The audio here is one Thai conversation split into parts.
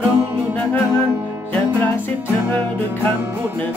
ตรงอยู่นอยากกระซิบเธอด้วยคำพูดหนึ่ง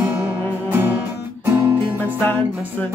ที่มันซ่านมันซึ้ง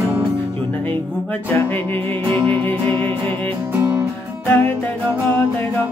อยู่ในหัวใจได้แต่รอแต่รอ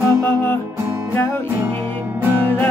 แล้วอีกเมื่อไร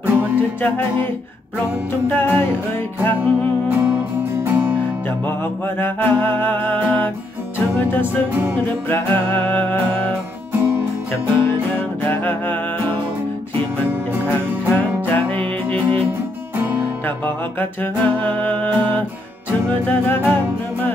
โปรดเธอใจโปรดจงได้เอ่ยคำจะบอกว่ารักเธอจะซึ้งหรือเปล่าจะเอ อกกับเธอ เธอจะรักหรือไม่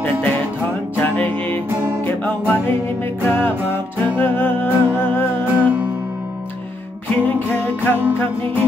แต่แต่ถอนใจ เก็บเอาไว้ไม่กล้าบอกเธอ เพียงแค่คำคำนี้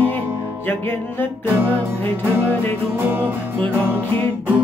อยากเย็นเหลือเกินให้เธอได้รู้เมื่อลองคิดดู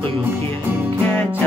ก็อยู่เพียงแค่ใจ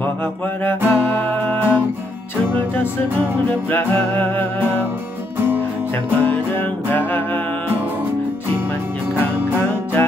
บอกว่ารักเธอจะซึ้งหรือเปล่าจะเอ่ยเรื่องราวที่มันยังค้างค้างใจ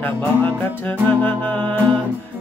ถ้าบอกกับเธอ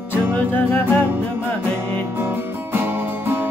เธอจะรักหรือไม่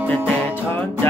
แต่แต่ช้อนใจ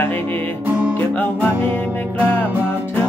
เก็บเอาไว้ไม่กล้าบอกเธอ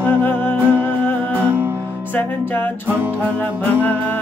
แสนจะทนทรมา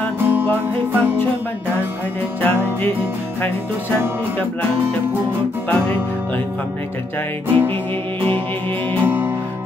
นวอนให้ฟังช่วยบันดาลภายในใจ ให้ตัวฉันมีกำลังจะพูดไป เอ่ยความในจากใจนี้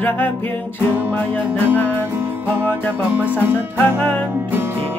รักเพียงชื่อมายานานพอจะบอกภาษาสถานทุกที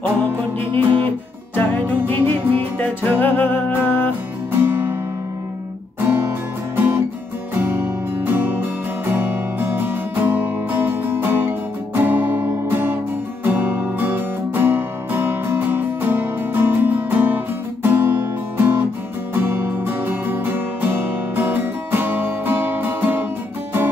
โอ้คนดี ใจดวงนี้มีแต่เธอ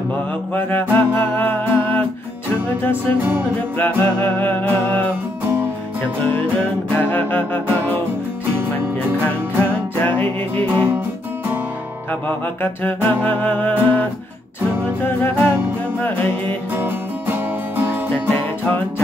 จะบอกว่ารัก เธอจะซึ้งหรือเปล่าอย่าเอ่ยเรื่องราวที่มันยังค้างค้างใจ ถ้าบอกกับเธอ เธอจะรักหรือไม่แต่แต่ถอนใจ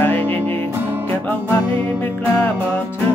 เก็บเอาไว้ไม่กล้าบอกเธอ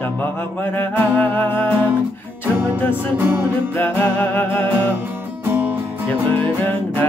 จะบอกว่ารัก เธอจะซึ้งหรือเปล่า ย่าเอ่ยเรื่องรา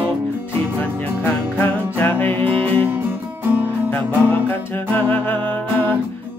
วที่มันยังค้างค้างใจถ้าบอกกับเธอ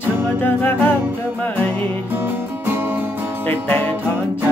เธอจะรักหรือไม่ได้แต่ถอนใจ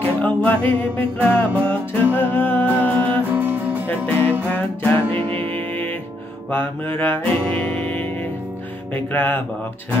เก็บเอาไว้ไม่กล้าบอกเธอแต่แต่ค้างใจว่าเมื่อไรไม่กล้าบอกเธอ